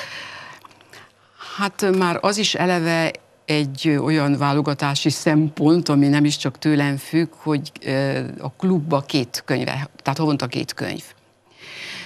Hát már az is eleve egy olyan válogatási szempont, ami nem is csak tőlem függ, hogy a klubba két könyve, tehát havonta két könyv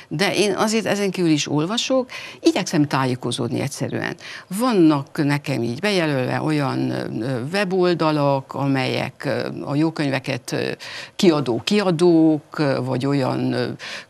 de én azért ezen kívül is olvasok, igyekszem tájékozódni egyszerűen. Vannak nekem így bejelölve olyan weboldalak, amelyek a jó könyveket kiadó kiadók, vagy olyan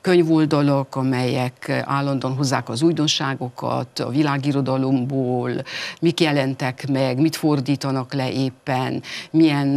könyvoldalak, amelyek állandóan hozzák az újdonságokat a világirodalomból, mik jelentek meg, mit fordítanak le éppen, milyen,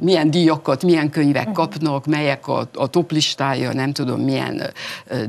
milyen díjakat, milyen könyvek mhm. kapnak, melyek a, a top listája, nem tudom milyen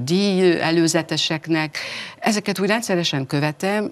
díj, előzeteseknek. Ezeket úgy rendszeresen követem,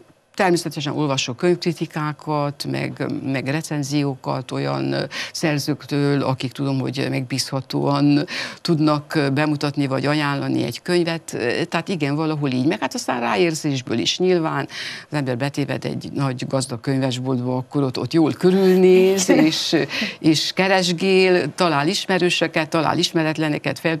természetesen olvasok könyvkritikákat, meg, meg recenziókat olyan szerzőktől, akik tudom, hogy megbízhatóan tudnak bemutatni vagy ajánlani egy könyvet. Tehát igen, valahol így. Meg hát aztán ráérzésből is nyilván az ember betéved egy nagy gazdag könyvesboltba, akkor ott, ott jól körülnéz, és, és keresgél, talál ismerősöket, talál ismeretleneket, fel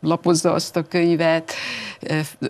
lapozza azt a könyvet.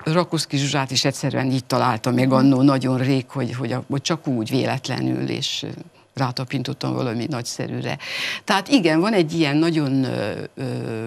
Rakoszki Zsuzsát is egyszerűen így találta még annó nagyon rég, hogy, hogy, hogy csak úgy véletlenül, és rátapintottam valami nagyszerűre. Tehát igen, van egy ilyen nagyon ö,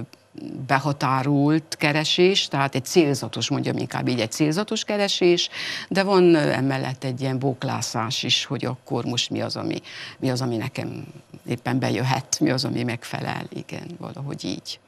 behatárult keresés, tehát egy célzatos, mondjam inkább így egy célzatos keresés, de van emellett egy ilyen bóklászás is, hogy akkor most mi az, ami, mi az, ami nekem éppen bejöhet, mi az, ami megfelel, igen, valahogy így.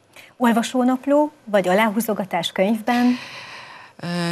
Olvasónapló, vagy aláhúzogatás könyvben?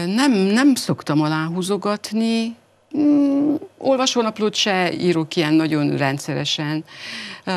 Nem, nem szoktam aláhúzogatni, Mm, olvasónaplót se írok ilyen nagyon rendszeresen,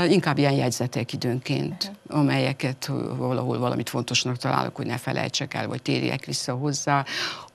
inkább ilyen jegyzetek időnként, amelyeket valahol valamit fontosnak találok, hogy ne felejtsek el, vagy térjek vissza hozzá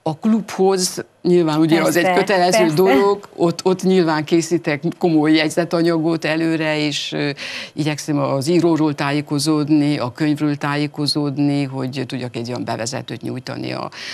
a klubhoz nyilván ugye persze, az egy kötelező persze. dolog, ott, ott nyilván készítek komoly jegyzetanyagot előre, és uh, igyekszem az íróról tájékozódni, a könyvről tájékozódni, hogy tudjak egy olyan bevezetőt nyújtani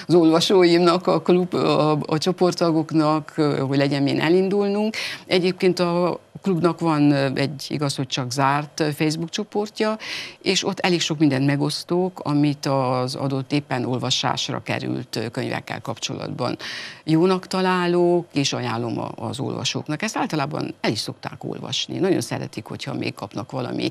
az olvasóimnak, a klub, a, a csoporttagoknak, hogy legyen min elindulnunk. Egyébként a klubnak van egy igaz, hogy csak zárt Facebook csoportja, és ott elég sok mindent megosztók, amit az adott éppen olvasásra került könyvekkel kapcsolatban jónak találok, és ajánlom az olvasóknak. Ezt általában el is szokták olvasni. Nagyon szeretik, hogyha még kapnak valami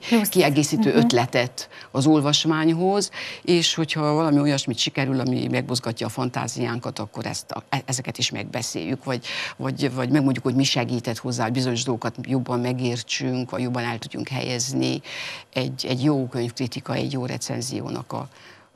Just. kiegészítő uh-huh. ötletet az olvasmányhoz, és hogyha valami olyasmit sikerül, ami megmozgatja a fantáziánkat, akkor ezt a, e, ezeket is megbeszéljük, vagy, vagy, vagy megmondjuk, hogy mi segített hozzá, hogy bizonyos dolgokat jobban megértsünk, vagy jobban el tudjunk helyezni egy, egy jó könyvkritika, egy jó recenziónak a,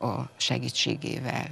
a segítségével.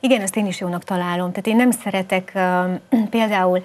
Igen, ezt én is jónak találom. Tehát én nem szeretek uh, például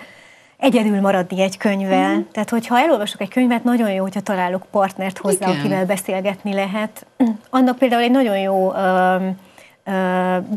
egyedül maradni egy könyvvel. Mm. Tehát, hogyha elolvasok egy könyvet, nagyon jó, hogyha találok partnert hozzá, Igen. akivel beszélgetni lehet. Annak például egy nagyon jó uh,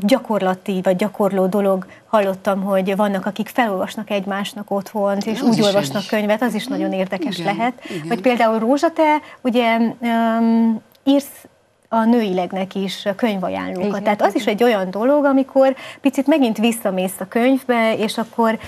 gyakorlati vagy gyakorló dolog. Hallottam, hogy vannak, akik felolvasnak egymásnak otthon, és úgy olvasnak is. könyvet, az is nagyon érdekes igen, lehet. Igen. Vagy például Rózsa, te ugye um, írsz a nőilegnek is könyvajánlókat. Igen, Tehát az is egy olyan dolog, amikor picit megint visszamész a könyvbe, és akkor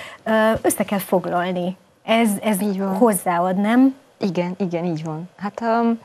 össze kell foglalni. Ez, ez így van. hozzáad, nem? Igen, igen, így van. Hát um,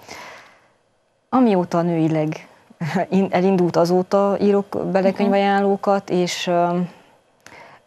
amióta a nőileg elindult, azóta írok bele könyvajánlókat, és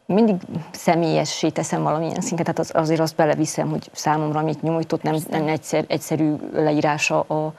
mindig személyessé teszem valamilyen szinten, tehát az, azért azt beleviszem, hogy számomra amit nyújtott, nem, nem egyszer, egyszerű leírása a,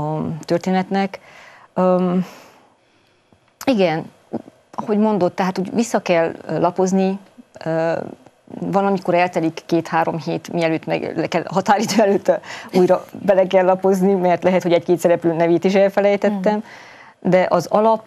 a történetnek. Um, igen, ahogy mondott, tehát úgy vissza kell lapozni, uh, van, amikor eltelik két-három hét, mielőtt meg kell, határidő előtt újra bele kell lapozni, mert lehet, hogy egy-két szereplő nevét is elfelejtettem, mm. de az alap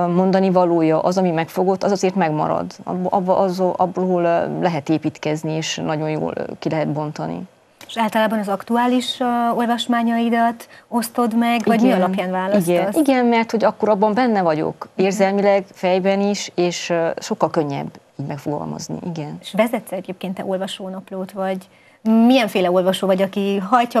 mondani valója, az, ami megfogott, az azért megmarad. Abba, az, abból lehet építkezni, és nagyon jól ki lehet bontani. És általában az aktuális uh, olvasmányaidat osztod meg, vagy igen, mi alapján választasz? Igen. igen, mert hogy akkor abban benne vagyok, érzelmileg, fejben is, és uh, sokkal könnyebb megfogalmazni, igen. És vezetsz egyébként te olvasónaplót, vagy milyenféle olvasó vagy, aki hajtja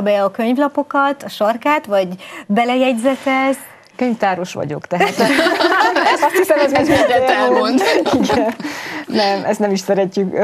be a könyvlapokat, a sarkát, vagy belejegyzetez? Könyvtáros vagyok, tehát azt hiszem, ez, mindent elmond. Igen. Nem, ezt nem is szeretjük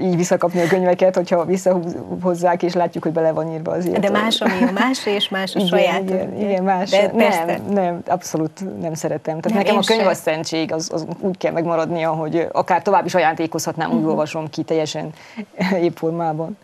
így visszakapni a könyveket, hogyha visszahozzák, és látjuk, hogy bele van írva az De más, ami a más, és más a igen, saját. Igen, igen más. De nem, nem, abszolút nem szeretem. Tehát nem, nekem a könyv a szentség, az, az úgy kell megmaradnia, hogy akár tovább is ajándékozhatnám, úgy uh-huh. olvasom ki teljesen épp formában.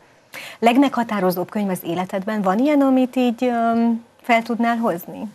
Legmeghatározóbb könyv az életedben van ilyen, amit így um, fel tudnál hozni?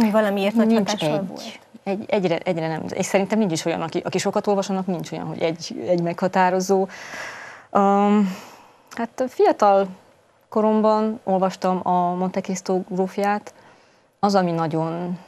Ami valamiért nagy hatással egy. volt? Egy, egyre, egyre nem. És szerintem nincs is olyan, aki, aki sokat olvasanak, nincs olyan, hogy egy, egy meghatározó. Um, hát fiatal koromban olvastam a Monte Cristo grófját. Az, ami nagyon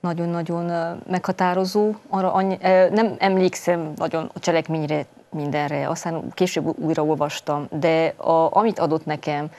nagyon-nagyon meghatározó. Arra annyi, nem emlékszem nagyon a cselekményre mindenre, aztán később újra olvastam, de a, amit adott nekem,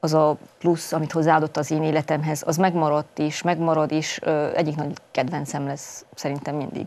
az a plusz, amit hozzáadott az én életemhez, az megmaradt is, megmarad is, egyik nagy kedvencem lesz szerintem mindig.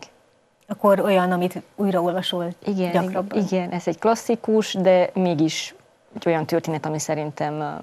akkor olyan, amit újraolvasol igen, gyakrabban. Igen, ez egy klasszikus, de mégis egy olyan történet, ami szerintem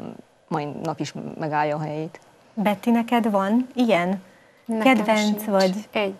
mai nap is megállja a helyét. Betty, neked van ilyen? Nekem Kedvenc sincs. vagy? Egy.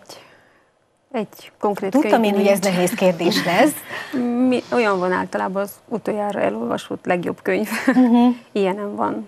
Egy konkrét Tudtam én, hogy ez nehéz kérdés lesz. Mi, olyan van általában az utoljára elolvasott legjobb könyv. Uh-huh. Ilyenem van.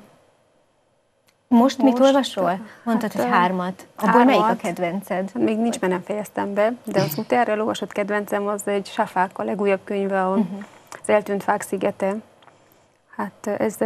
Most, Most mit olvasol? Mondtad, hát, hogy hármat. Abból hármat. melyik a kedvenced? Hát még nincs, mert nem fejeztem be, de az utoljára elolvasott kedvencem az egy Safák, a legújabb könyve, a, uh-huh. az Eltűnt Fák szigete. Hát ez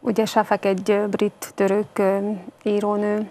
ugye Safák egy brit-török írónő,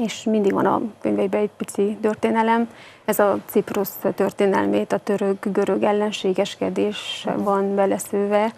és mindig van a könyveiben egy pici történelem. Ez a Ciprus történelmét, a török-görög ellenségeskedés van beleszőve.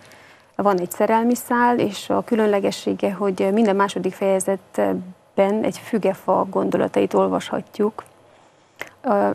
Van egy szerelmi szál, és a különlegessége, hogy minden második fejezetben egy fügefa gondolatait olvashatjuk.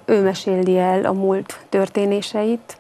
Ő meséli el a múlt történéseit,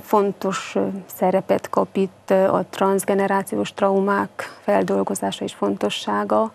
fontos szerepet kap itt a transgenerációs traumák feldolgozása és fontossága,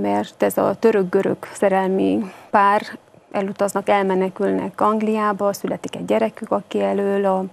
mert ez a török-görög szerelmi pár elutaznak, elmenekülnek Angliába, születik egy gyerekük, aki elől a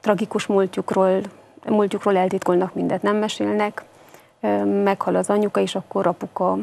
tragikus múltjukról, múltjukról eltitkolnak mindent, nem mesélnek, meghal az anyuka, és akkor apuka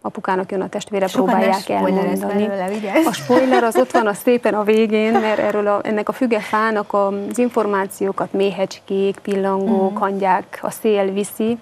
apukának jön a testvére, Sokan próbálják elmondani. Belőle, a spoiler az ott van a szépen a végén, mert erről a, ennek a fügefának az információkat méhecskék, pillangók, uh-huh. hangyák, a szél viszi,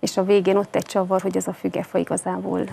és a végén ott egy csavar, hogy ez a fügefa igazából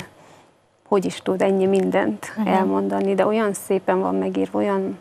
hogy is tud ennyi mindent uh-huh. elmondani, de olyan szépen van megírva, olyan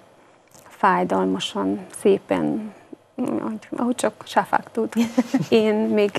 fájdalmasan, szépen, ahogy, ahogy csak sáfák tud. Én még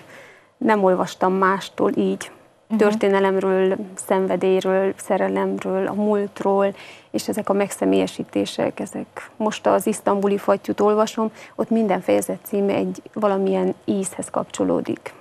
nem olvastam mástól így, uh-huh. történelemről, szenvedélyről, szerelemről, a múltról, és ezek a megszemélyesítések, ezek most az isztambuli fattyút olvasom, ott minden fejezet címe egy valamilyen ízhez kapcsolódik.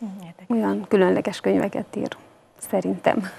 Érdekes. Olyan különleges könyveket ír, szerintem.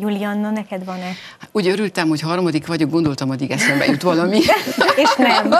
Julianna, neked van-e? Úgy örültem, hogy harmadik vagyok, gondoltam, addig eszembe jut valami. És nem.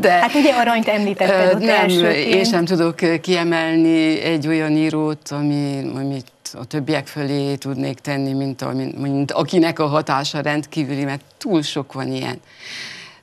De, hát ugye aranyt említetted ott Nem, elsőként. én sem tudok kiemelni egy olyan írót, ami, amit a többiek fölé tudnék tenni, mint, a, mint, mint akinek a hatása rendkívüli, mert túl sok van ilyen.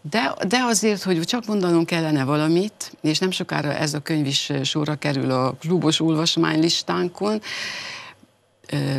De, de azért, hogy csak mondanom kellene valamit, és nem sokára ez a könyv is sorra kerül a klubos olvasmánylistánkon,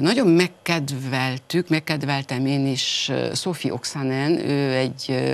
nagyon megkedveltük, megkedveltem én is Sophie Oksanen, ő egy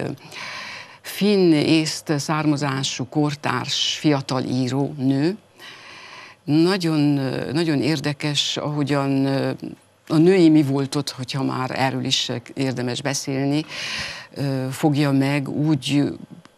finn-észt származású kortárs fiatal író, nő. Nagyon, nagyon érdekes, ahogyan a női mi voltot, hogyha már erről is érdemes beszélni, fogja meg, úgy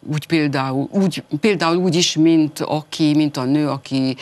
úgy például, úgy, például úgy is, mint aki, mint a nő, aki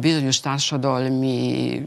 bizonyos társadalmi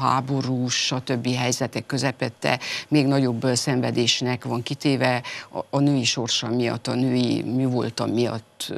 háborús, stb. helyzetek közepette még nagyobb szenvedésnek van kitéve a, a női sorsa miatt, a női mi voltam miatt,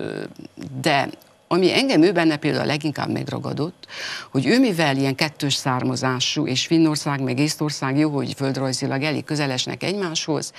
de ami engem ő benne például leginkább megragadott, hogy ő mivel ilyen kettős származású, és Finnország meg Észtország jó, hogy földrajzilag elég közelesnek egymáshoz,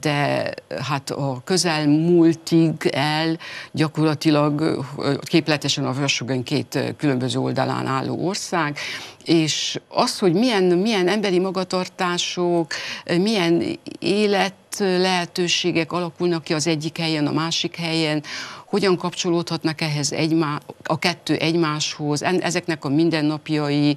de hát a közel múltig el gyakorlatilag képletesen a Vörsögön két különböző oldalán álló ország, és az, hogy milyen, milyen emberi magatartások, milyen élet lehetőségek alakulnak ki az egyik helyen, a másik helyen, hogyan kapcsolódhatnak ehhez egymá, a kettő egymáshoz, ezeknek a mindennapjai,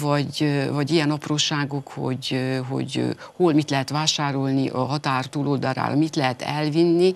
vagy, vagy ilyen apróságok, hogy, hogy hol mit lehet vásárolni a határ túloldalára, mit lehet elvinni,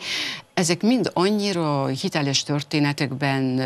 ezek mind annyira hiteles történetekben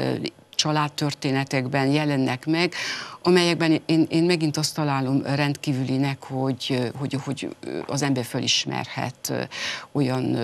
családtörténetekben jelennek meg, amelyekben én, én megint azt találom rendkívülinek, hogy, hogy, hogy az ember fölismerhet olyan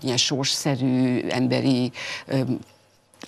ilyen sorsszerű emberi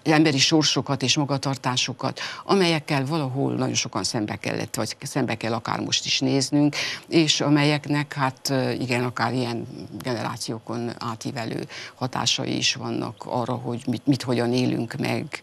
emberi sorsokat és magatartásokat, amelyekkel valahol nagyon sokan szembe kellett, vagy szembe kell akár most is néznünk, és amelyeknek hát igen, akár ilyen generációkon átívelő hatásai is vannak arra, hogy mit, mit hogyan élünk meg,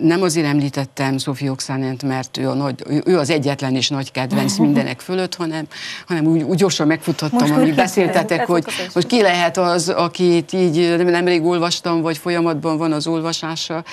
nem azért említettem Szofi Oxánent, mert ő, a nagy, ő az egyetlen és nagy kedvenc mindenek fölött, hanem, hanem úgy, úgy gyorsan megfuthattam, amíg beszéltetek, hogy, hogy ki lehet az, akit így nemrég olvastam, vagy folyamatban van az olvasása,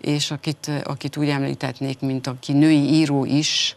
és akit, akit úgy említetnék, mint aki női író is,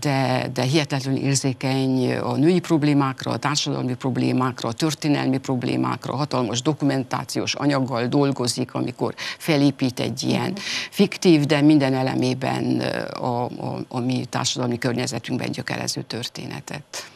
de, de hihetetlenül érzékeny a női problémákra, a társadalmi problémákra, a történelmi problémákra, hatalmas dokumentációs anyaggal dolgozik, amikor felépít egy ilyen fiktív, de minden elemében a, a, a mi társadalmi környezetünkben gyökerező történetet.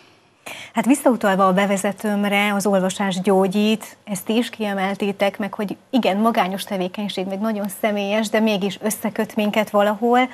Hát visszautalva a bevezetőmre, az olvasás gyógyít, ezt is kiemeltétek meg, hogy igen, magányos tevékenység, meg nagyon személyes, de mégis összeköt minket valahol.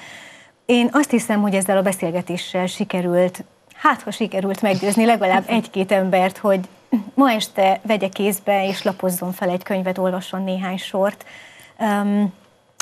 Én azt hiszem, hogy ezzel a beszélgetéssel sikerült, hát ha sikerült meggyőzni legalább egy-két embert, hogy ma este vegye kézbe és lapozzon fel egy könyvet, olvasson néhány sort. Um,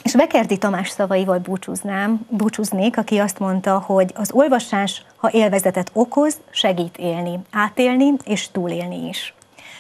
és Bekerdi Tamás szavaival búcsúznám, búcsúznék, aki azt mondta, hogy az olvasás, ha élvezetet okoz, segít élni, átélni és túlélni is.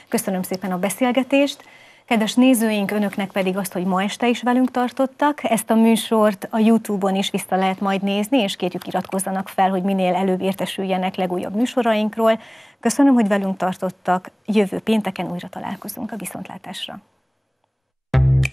Köszönöm szépen a beszélgetést. Kedves nézőink, önöknek pedig azt, hogy ma este is velünk tartottak. Ezt a műsort a YouTube-on is vissza lehet majd nézni, és kérjük iratkozzanak fel, hogy minél előbb értesüljenek legújabb műsorainkról. Köszönöm, hogy velünk tartottak. Jövő pénteken újra találkozunk a viszontlátásra.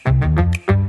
thank you